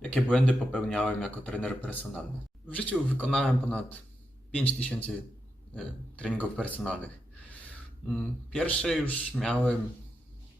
jakie błędy popełniałem jako trener personalny. W życiu wykonałem ponad 5000 y, treningów personalnych. Mm, Pierwsze już miałem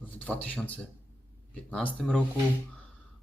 w 2015 roku.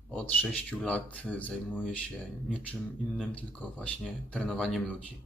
Od 6 lat y, zajmuję się niczym innym, tylko właśnie trenowaniem ludzi.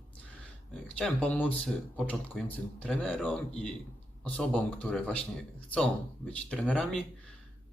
Y, Chciałem pomóc początkującym trenerom i osobom, które właśnie chcą być trenerami,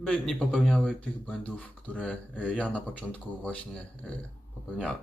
by nie popełniały tych błędów, które y, ja na początku właśnie y, popełniałem.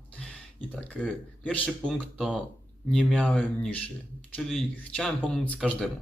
I tak, y, pierwszy punkt to nie miałem niszy, czyli chciałem pomóc każdemu.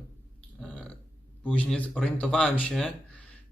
E, Później zorientowałem się,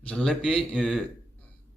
że lepiej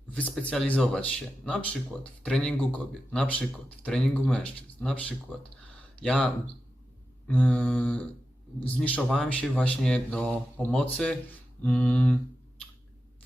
wyspecjalizować się, na przykład w treningu kobiet, na przykład w treningu mężczyzn, na przykład. Ja zniszowałem się właśnie do pomocy mm,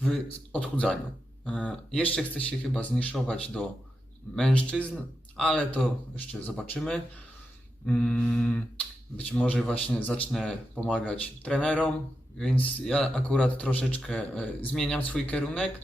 w odchudzaniu. E, Jeszcze chcę się chyba zniszować do mężczyzn, ale to jeszcze zobaczymy. Mm, Być może właśnie zacznę pomagać trenerom, więc ja akurat troszeczkę e, zmieniam swój kierunek.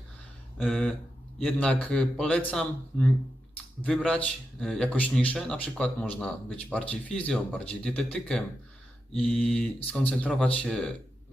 E, Jednak polecam mm, wybrać jakoś niszę. Na przykład można być bardziej fizją, bardziej dietetykiem i skoncentrować się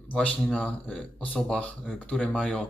właśnie na e, osobach, e, które mają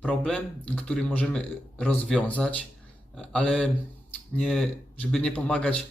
problem, który możemy rozwiązać, e, ale nie, żeby nie pomagać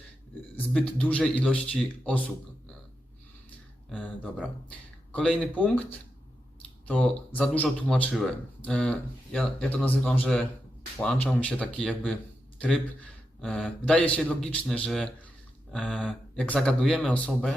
zbyt dużej ilości osób. Dobra. Kolejny punkt to za dużo tłumaczyłem. Ja, ja to nazywam, że włączał mi się taki jakby tryb. Wydaje się logiczne, że jak zagadujemy osobę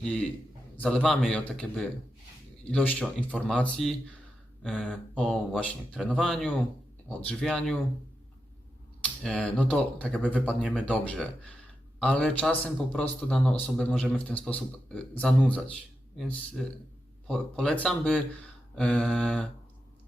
i zalewamy ją tak jakby ilością informacji e, o właśnie trenowaniu, odżywianiu, e, no to tak jakby wypadniemy dobrze. Ale czasem po prostu daną osobę możemy w ten sposób e, zanudzać. Więc po, polecam, by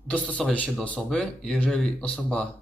dostosować się do osoby. Jeżeli osoba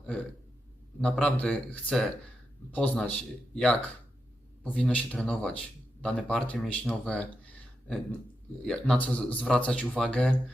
naprawdę chce poznać, jak powinno się trenować dane partie mięśniowe, na co zwracać uwagę, e,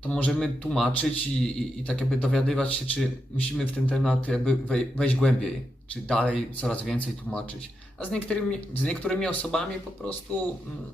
to możemy tłumaczyć i, i, i tak jakby dowiadywać się, czy musimy w ten temat jakby wej- wejść głębiej, czy dalej coraz więcej tłumaczyć. A z niektórymi, z niektórymi osobami po prostu mm,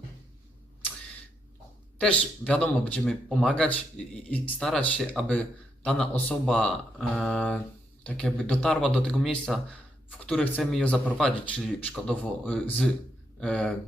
też wiadomo, będziemy pomagać i, i- starać się, aby dana osoba e, tak jakby dotarła do tego miejsca, w które chcemy ją zaprowadzić, czyli przykładowo e, z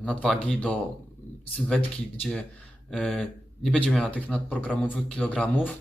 nadwagi do sylwetki, gdzie e, nie będzie miała tych nadprogramowych kilogramów,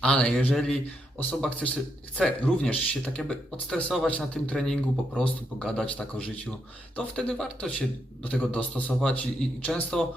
ale jeżeli osoba chce, chce również się tak jakby odstresować na tym treningu, po prostu pogadać tak o życiu, to wtedy warto się do tego dostosować i, i często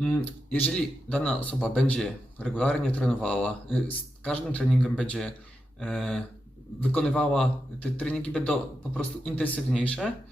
mm, jeżeli dana osoba będzie regularnie trenowała, y, z każdym treningiem będzie e, wykonywała, te treningi będą po prostu intensywniejsze, e,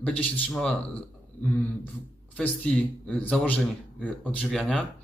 będzie się trzymała mm, w kwestii y, założeń y, odżywiania,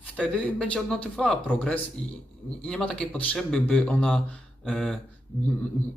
wtedy będzie odnotowała progres i, nie ma takiej potrzeby, by ona e,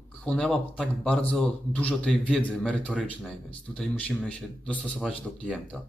chłonęła tak bardzo dużo tej wiedzy merytorycznej, więc tutaj musimy się dostosować do klienta.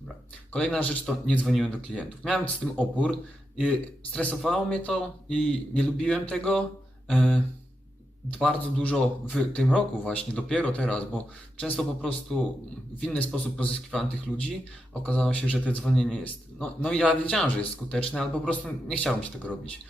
Dobra. Kolejna rzecz to nie dzwoniłem do klientów. Miałem z tym opór, i stresowało mnie to i nie lubiłem tego. Bardzo dużo w tym roku właśnie, dopiero teraz, bo często po prostu w inny sposób pozyskiwałem tych ludzi. Okazało się, że to dzwonienie jest, no, no ja wiedziałem, że jest skuteczne, ale po prostu nie chciałem się tego robić.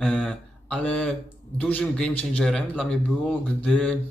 E, ale dużym game changerem dla mnie było, gdy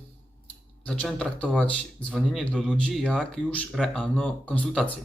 zacząłem traktować dzwonienie do ludzi jak już realną konsultację.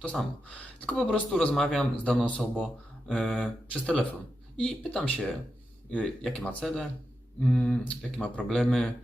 To samo. Tylko po prostu rozmawiam z daną osobą e, przez telefon i pytam się, e, jakie ma cele, mm, jakie ma problemy,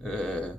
e, e,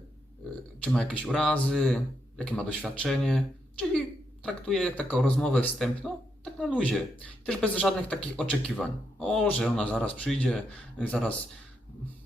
czy ma jakieś urazy, jakie ma doświadczenie. Czyli traktuję jak taką rozmowę wstępną, tak na luzie. Też bez żadnych takich oczekiwań. O, że ona zaraz przyjdzie, zaraz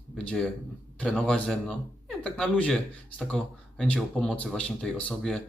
będzie trenować ze mną. Nie, tak na luzie, z taką chęcią pomocy właśnie tej osobie.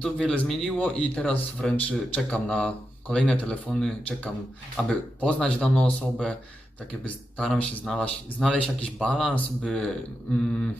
To wiele zmieniło i teraz wręcz czekam na kolejne telefony, czekam, aby poznać daną osobę, tak jakby staram się znaleźć, znaleźć jakiś balans, by mm,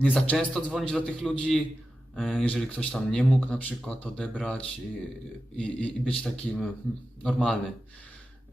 nie za często dzwonić do tych ludzi, e, jeżeli ktoś tam nie mógł na przykład odebrać i, i, i być takim normalny.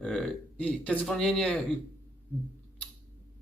E, I te dzwonienie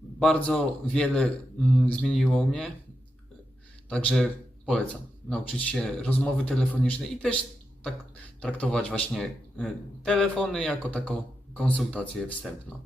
bardzo wiele mm, zmieniło mnie, także polecam nauczyć się rozmowy telefonicznej i też tak traktować właśnie y, telefony jako taką konsultację wstępną.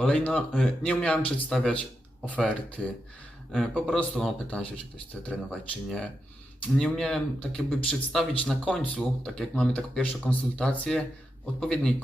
Kolejno, y, nie umiałem przedstawiać oferty. Y, Po prostu no, pytałem się, czy ktoś chce trenować, czy nie. Nie umiałem tak jakby przedstawić na końcu, tak jak mamy taką pierwszą konsultację, odpowiedniej,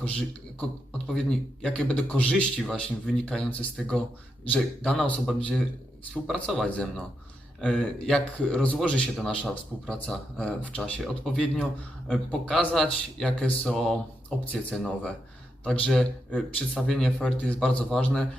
ko- odpowiedniej jakie będą korzyści właśnie wynikające z tego, że dana osoba będzie współpracować ze mną. E, Jak rozłoży się ta nasza współpraca e, w czasie? Odpowiednio e, pokazać, jakie są opcje cenowe. Także e, przedstawienie oferty jest bardzo ważne.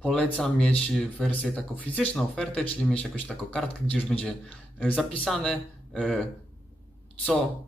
Polecam mieć wersję taką fizyczną ofertę, czyli mieć jakąś taką kartkę, gdzie już będzie e, zapisane, e, co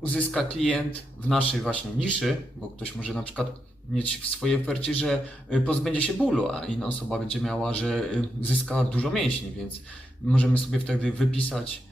uzyska klient w naszej właśnie niszy, bo ktoś może na przykład mieć w swojej ofercie, że pozbędzie się bólu, a inna osoba będzie miała, że zyska dużo mięśni, więc możemy sobie wtedy wypisać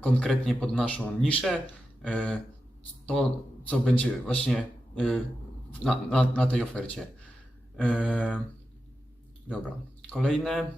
konkretnie pod naszą niszę to, co będzie właśnie na, na, na tej ofercie. E, Dobra, kolejne.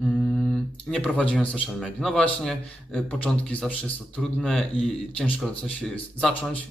Mm, Nie prowadziłem social media. No właśnie, y, początki zawsze są trudne i ciężko coś zacząć.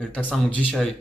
Y, Tak samo dzisiaj y,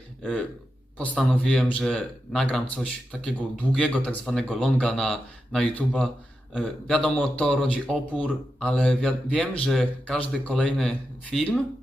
postanowiłem, że nagram coś takiego długiego, tak zwanego longa na, na YouTube'a. Wiadomo, to rodzi opór, ale wi- wiem, że każdy kolejny film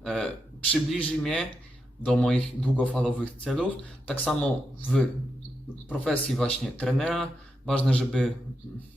przybliży mnie do moich długofalowych celów. Tak samo w profesji właśnie trenera. Ważne, żeby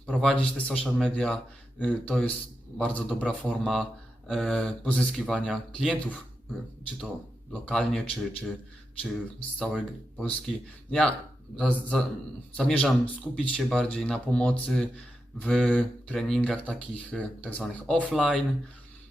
prowadzić te social media. y, To jest bardzo dobra forma e, pozyskiwania klientów, y, czy to lokalnie, czy, czy, czy z całej Polski. Ja za, za, zamierzam skupić się bardziej na pomocy w treningach takich y, tak zwanych offline,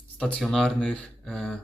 stacjonarnych, e,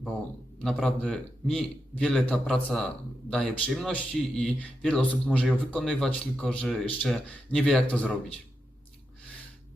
bo naprawdę mi wiele ta praca daje przyjemności i wiele osób może ją wykonywać, tylko że jeszcze nie wie jak to zrobić.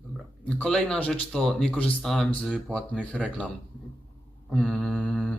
Dobra. Kolejna rzecz to nie korzystałem z płatnych reklam. Mm,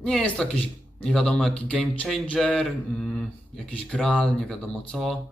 Nie jest to jakiś nie wiadomo jaki game changer, mm, jakiś gral, nie wiadomo co.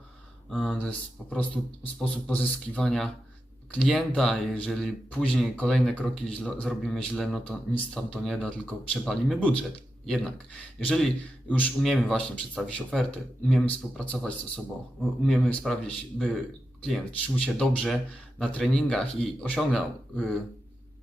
E, To jest po prostu sposób pozyskiwania klienta. Jeżeli później kolejne kroki źle, zrobimy źle, no to nic tam to nie da, tylko przepalimy budżet. Jednak, jeżeli już umiemy właśnie przedstawić ofertę, umiemy współpracować z osobą, u- umiemy sprawić, by klient czuł się dobrze na treningach i osiągnął y,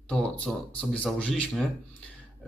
to, co sobie założyliśmy, y,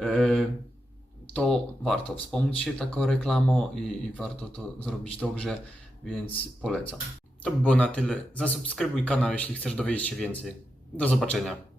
to warto wspomóc się taką reklamą i, i warto to zrobić dobrze, więc polecam. To by było na tyle. Zasubskrybuj kanał, jeśli chcesz dowiedzieć się więcej. Do zobaczenia.